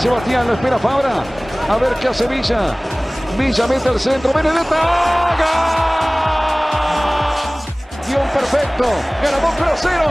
Sebastián, lo espera Fabra. A ver qué hace Villa. Villa mete el centro. Benedetta. Guión perfecto. Ganamos 0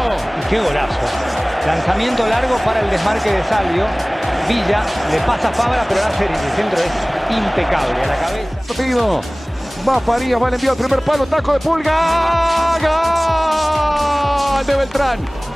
Qué golazo. Lanzamiento largo para el desmarque de Salvio. Villa le pasa a Fabra, pero la serie el centro es impecable a la cabeza. Partido. Va Farías, va el envío al primer palo, taco de pulga. ¡Gol! De Beltrán.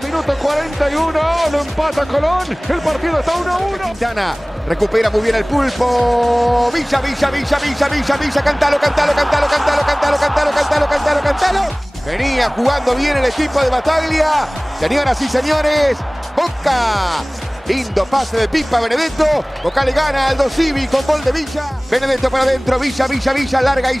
Minuto 41. Lo empata Colón. El partido está 1-1. Quintana recupera muy bien el pulpo. Villa, Villa, Villa, Villa, Villa, Villa. Cantalo, cantalo, cantalo, cantalo, cantalo, cantalo, cantalo, cantalo, cantalo. Venía jugando bien el equipo de Bataglia. Señoras y señores, Boca. Lindo pase de Pipa Benedetto. Boca le gana al Civi con gol de Villa. Benedetto para adentro. Villa, Villa, Villa. Larga y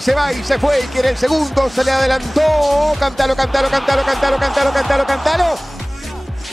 se va y se fue. Y quiere el segundo. Se le adelantó. Cantalo, cantalo, cantalo, cantalo, cantalo, cantalo, cantalo.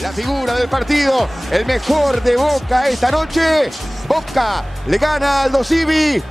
La figura del partido. El mejor de Boca esta noche. Boca le gana al Civi.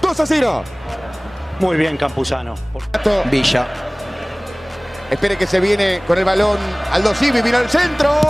2 a 0. Muy bien, Campuzano. Villa. Espere que se viene con el balón Aldo Civi. Vino al centro.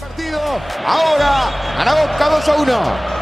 Partido. Ahora. Gana Boca 2 a 1.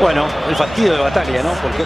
Bueno, el fastidio de batalla, ¿no? Porque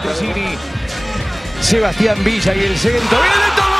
Sebastián Villa y el centro. Benedetto, gol.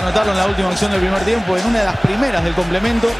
De anotarlo en la última acción del primer tiempo, en una de las primeras del complemento.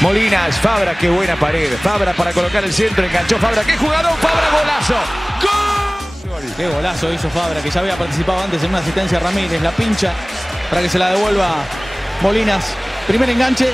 Molinas, Fabra, qué buena pared. Fabra para colocar el centro, enganchó Fabra. ¡Qué jugador! Fabra, golazo. ¡Gol! Qué golazo hizo Fabra, que ya había participado antes en una asistencia a Ramírez. La pincha para que se la devuelva Molinas. Primer enganche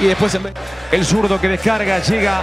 y después en. El zurdo que descarga llega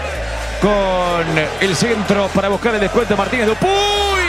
con el centro para buscar el descuento. Martínez Dupuy.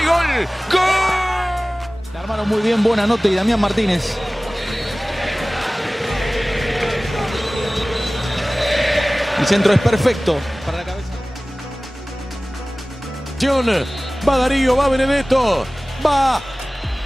¡Gol! ¡Gol! Armaron muy bien, buena nota y Damián Martínez. El centro es perfecto para la cabeza. Va Darío, va Benedetto. Va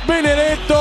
Benedetto.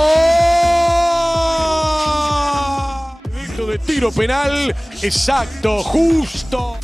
Benedetto de tiro penal. Exacto, justo.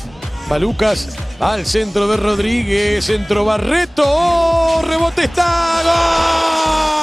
Va Lucas al centro de Rodríguez. Centro Barreto. Rebote está. Gol.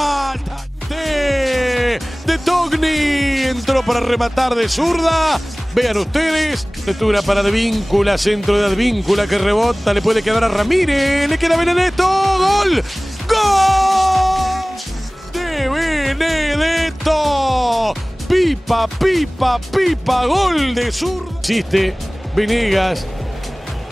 Entró para rematar de zurda. Vean ustedes. Lectura para Advíncula. Centro de Advíncula que rebota. Le puede quedar a Ramírez. Le queda Benedetto. Gol. Gol. De Benedetto. Pipa, pipa, pipa. Gol de zurda. Existe Venegas.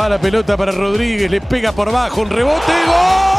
Va la pelota para Rodríguez. Le pega por abajo. Un rebote. Gol.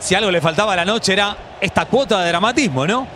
Si algo le faltaba a la noche era esta cuota de dramatismo, ¿no?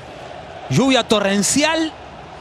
Lluvia torrencial,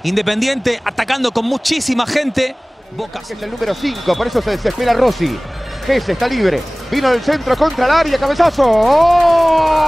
Independiente atacando con muchísima gente. Boca. Es el número 5, por eso se desespera Rossi. Gese está libre. Vino del centro contra el área, cabezazo. ¡Oh!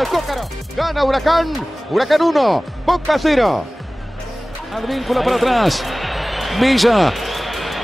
El Cócaro. Gana Huracán. Huracán 1, Boca 0. Advíncula para atrás. Villa.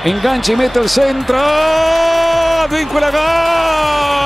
Enganche y mete el centro. Advíncula gol.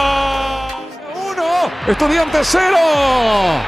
Uno. Estudiante cero.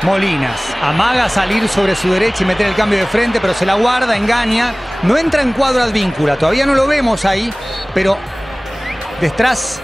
Molinas amaga salir sobre su derecha y meter el cambio de frente, pero se la guarda, engaña. No entra en cuadro Advíncula. Todavía no lo vemos ahí, pero detrás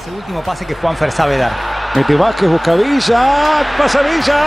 ese último pase que Juanfer sabe dar. Mete Vázquez, busca Villa. Pasa Villa.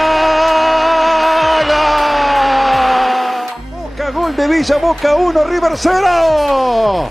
Busca gol de Villa. Boca 1, River 0.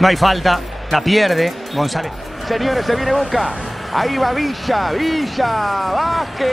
No hay falta, la pierde González. Señores, se viene Boca. Ahí va Villa, Villa, Vázquez.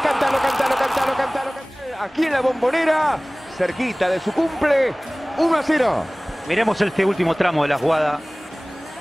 Cántalo, cántalo, cántalo, cántalo, cántalo. Aquí en la bombonera, cerquita de su cumple, 1 a 0. Miremos este último tramo de la jugada.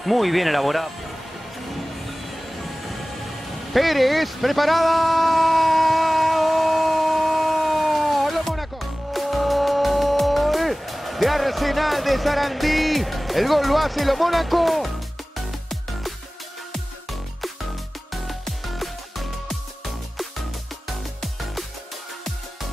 Muy bien elaborado. Pérez, preparada. ¡Oh! Lo Mónaco. Gol De Arsenal de Sarandí. El gol lo hace lo Mónaco.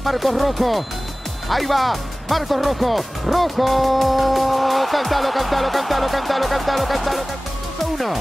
Marcos Rojo. Ahí va. Marcos Rojo. Rojo. Cántalo, cántalo, cántalo, cántalo, cántalo. 2 a 1.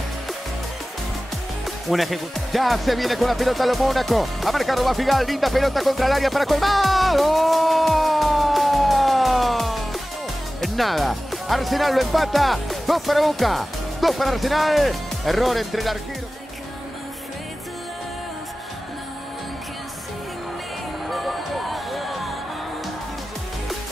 Una ejecución. Ya se viene con la pelota lo Mónaco. A marcar va Figal. Linda pelota contra el área para. En nada. Arsenal lo empata. Dos para Boca. Dos para Arsenal. Error entre el arquero.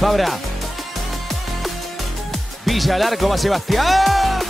Fabra. Villa al arco, va Sebastián.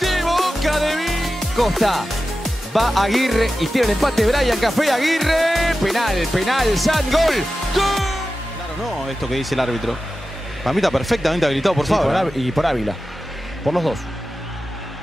De Boca de. Costa. Va Aguirre y tiene el empate Brian Café Aguirre. Penal, penal, San, gol. Claro, no, esto que dice el árbitro. Para mí está perfectamente habilitado por Sí, Fabra. Ávila- y por Ávila. Por los dos.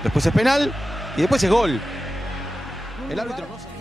Después es penal y después es gol. El árbitro no se...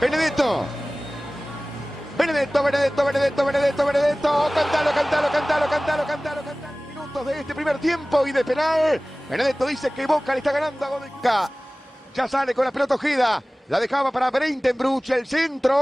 Benedetto. Benedetto, Benedetto, Benedetto, Benedetto, Benedetto. Cantalo, cantalo, cantalo, cantalo, cantalo, cantalo. Minutos de este primer tiempo y de penal. Benedetto dice que Boca le está ganando a Godeca. Ya sale con la pelota ojida. La dejaba para Breitenbruch, el centro.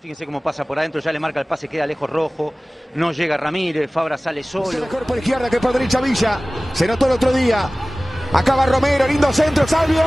Fíjense cómo pasa por adentro, ya le marca el pase, queda lejos rojo. No llega Ramírez, Fabra sale solo. mejor por izquierda que por derecha Villa. Se notó el otro día. Acaba Romero, lindo centro, Salvio.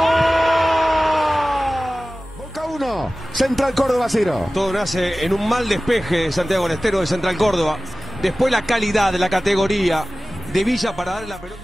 Boca 1, Central Córdoba 0. Todo nace en un mal despeje de Santiago Estero de Central Córdoba. Después la calidad, la categoría de Villa para dar la pelota.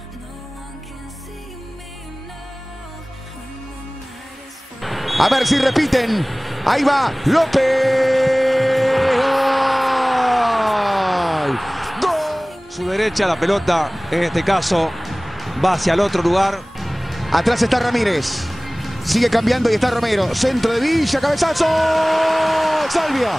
A ver si repiten. Ahí va López. Gol. Su derecha, la pelota, en este caso, va hacia el otro lugar. Atrás está Ramírez. Sigue cambiando y está Romero. Centro de Villa, cabezazo. Salvia.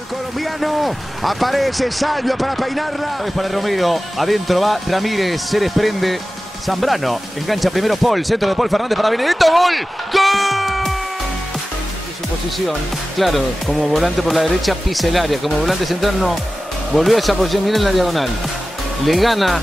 El colombiano. Aparece Salvio para peinarla. Es para Romero. Adentro va Ramírez. Se desprende Zambrano. Engancha primero Paul. Centro de Paul Fernández para Benedetto. Gol. su posición, claro, como volante por la derecha pisa el área, como volante central no, volvió a esa posición, miren la diagonal, le gana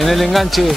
en el enganche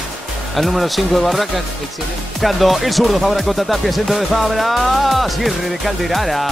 al número 5 de Barracas, excelente. Buscando el zurdo. Fabra contra Tapia. Centro de Fabra. Cierre de Calderara.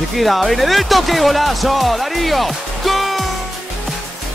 Le queda Benedetto. ¡Qué golazo! Darío.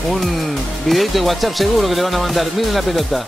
Un videito de WhatsApp seguro que le van a mandar, miren la pelota,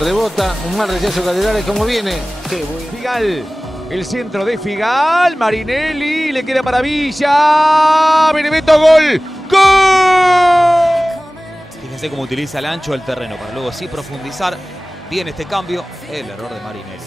rebota, un mal rechazo Calderara y cómo viene, qué bueno. Figal. El centro de Figal. Marinelli. Le queda para Villa. Benedetto. Gol. ¡Gol! Fíjense cómo utiliza el ancho del terreno para luego sí profundizar bien este cambio. El error de Marinelli.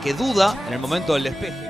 Que duda en el momento del despeje.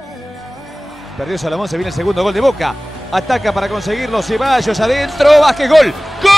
Perdió Salomón, se viene el segundo gol de Boca. Ataca para conseguirlo Ceballos adentro. Vázquez, gol. ¡Gol!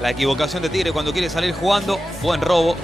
La equivocación de Tigre cuando quiere salir jugando. Buen robo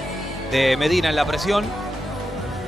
de Medina en la presión.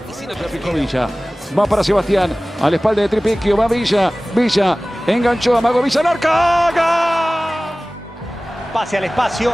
Y si no Villa. Va para Sebastián. A la espalda de Tripiquio. Va Villa. Villa. Enganchó a Mago Villa. ¡Narca! ¡Gol! Pase al espacio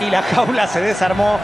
y la jaula se desarmó.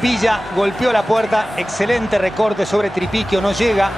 Villa golpeó la puerta. Excelente recorte sobre Tripiquio. No llega.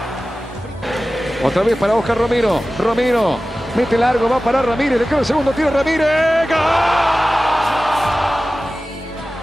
Otra vez para Oscar Romero. Romero. Mete largo. Va para Ramírez. Le queda el segundo tiro. Ramírez. ¡Gol!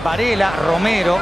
Varela, Romero,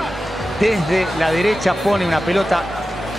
desde la derecha pone una pelota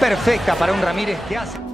perfecta para un Ramírez que hace.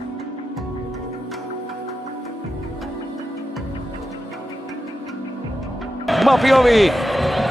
Va Piovi.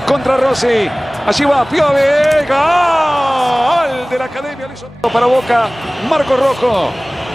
Contra Rossi. Allí va Piovi. Gol de la academia. Para Boca. Marco Rojo.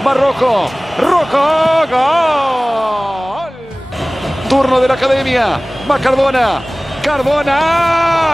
Va Rojo. Rojo. Gol. Turno de la academia. Va Cardona. Cardona.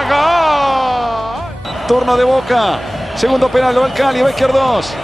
Gol. Turno de Boca. Segundo penal. Lo Cali. Va Izquierdos.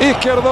Izquierdo.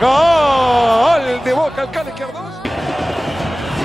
Gol de Boca. El Cali Izquierdos.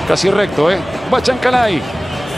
Casi recto, ¿eh? Va Chancalay.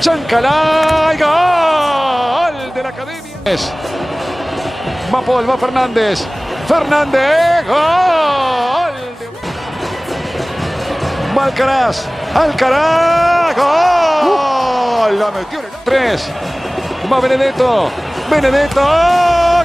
Chancalay. Gol de la academia. Es. Va Paul, va Fernández. Fernández. Gol. Va Alcaraz. Gol. La metió en el tres. Va Benedetto. Benedetto.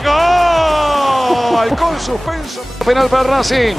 Gol. Con suspenso. Penal para Racing.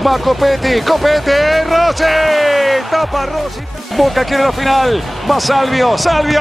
Va Copetti, Copetti, Rossi, tapa Rossi. Boca quiere la final. Va Salvio, Salvio,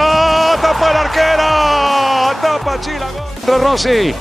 tapa el arquero, tapa Chila. Contra Rossi.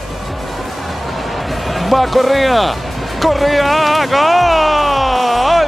Va Correa, Correa, gol.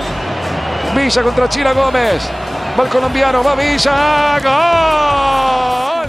Villa contra Chila Gómez. Va el colombiano, va Villa, gol.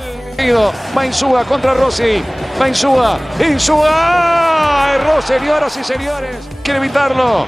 Va Insúa contra Rossi. Va Insúa, Insúa. Erró, señoras y señores. Quiere evitarlo.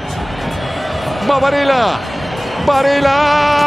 Va Varela. Varela.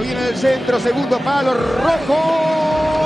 viene del centro, segundo palo, rojo.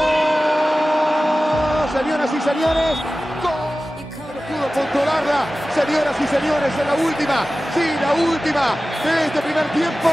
Señoras y señores, gol. Pudo controlarla, señoras y señores, en la última, sí, la última de este primer tiempo.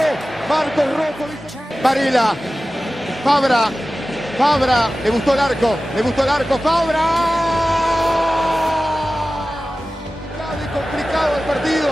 Marcos Rojo dice. Varela, Fabra, Fabra, le gustó el arco, le gustó el arco, Fabra. Complicado y complicado el partido,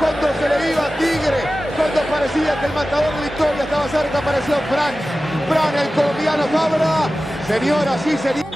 cuando se le iba Tigre, cuando parecía que el matador de Victoria estaba cerca, apareció Fran, Fran el colombiano Fabra, señoras y señores.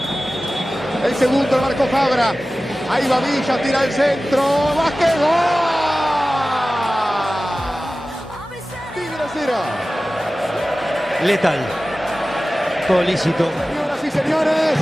El segundo marco Fabra. Ahí va Villa, tira el centro. Vázquez, gol. Tigre cero. Letal. Todo lícito. Señoras y señores.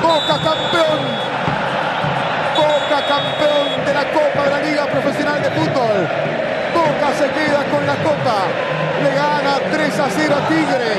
Boca campeón. Boca campeón de la Copa de la Liga Profesional de Fútbol. Boca se queda con la Copa. Le gana 3 a 0 a Tigre.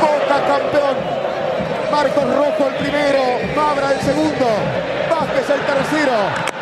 Boca campeón. Marcos Rojo el primero, Fabra el segundo, Vázquez el tercero.